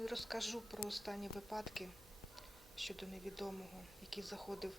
Ну розкажу про останні випадки щодо невідомого, який заходив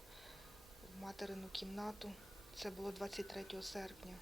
в материну кімнату. Це було 23 серпня.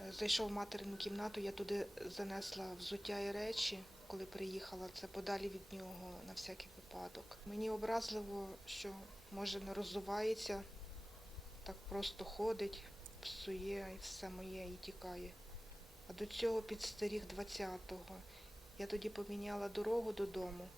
Е, Зайшов в материну кімнату, я туди занесла взуття і речі, коли приїхала. Це подалі від нього на всякий випадок. Мені образливо, що може не роззувається, так просто ходить, псує і все моє і тікає. А до цього підстеріг 20-го. Я тоді поміняла дорогу додому,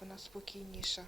вона спокійніша,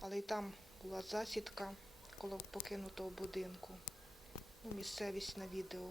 але й там була засідка коло покинутого будинку. Ну, місцевість на відео.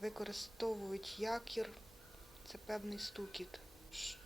Використовують якір, це певний стукіт.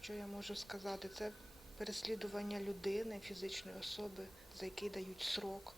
Що я можу сказати? Це переслідування людини, фізичної особи, за який дають срок.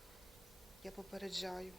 Я попереджаю.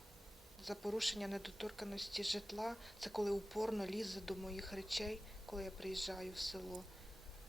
За порушення недоторканості житла це коли упорно лізе до моїх речей, коли я приїжджаю в село.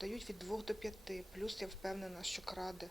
Дають від 2 до 5, плюс я впевнена, що краде.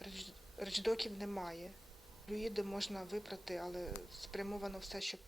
Реч- Речдоків немає. Флюїди можна випрати, але спрямовано все, щоб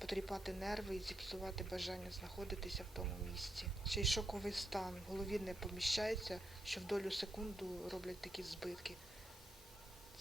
потріпати нерви і зіпсувати бажання знаходитися в тому місці. Ще й шоковий стан. В голові не поміщається, що в долю секунду роблять такі збитки.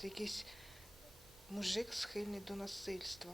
Це якийсь мужик схильний до насильства.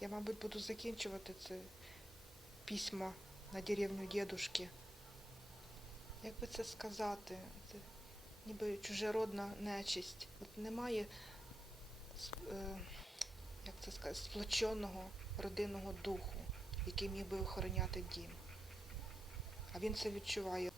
Я, мабуть, буду закінчувати це письма на деревню дідушки. Як би це сказати? Це ніби чужеродна нечисть. От немає е, як це сказати, сплоченого родинного духу, який міг би охороняти дім. А він це відчуває.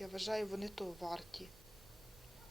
Я вважаю, вони того варті.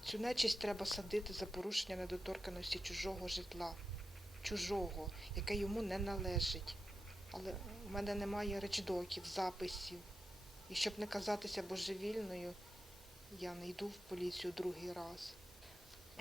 Цю нечисть треба садити за порушення недоторканості чужого житла, чужого, яке йому не належить. Але в мене немає речдоків, записів. І щоб не казатися божевільною, я не йду в поліцію другий раз.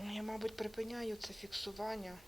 Ну, Я, мабуть, припиняю це фіксування.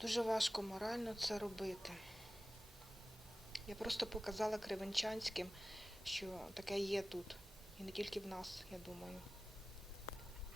Дуже важко морально це робити. Я просто показала Кривенчанським, що таке є тут. І не тільки в нас, я думаю.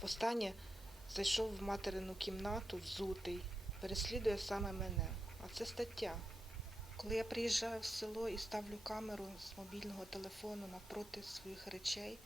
Востаннє зайшов в материну кімнату взутий, переслідує саме мене. А це стаття. Коли я приїжджаю в село і ставлю камеру з мобільного телефону навпроти своїх речей,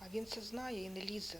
а він це знає і не лізе.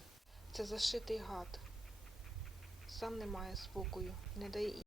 Це зашитий гад. Сам не має спокою, не дає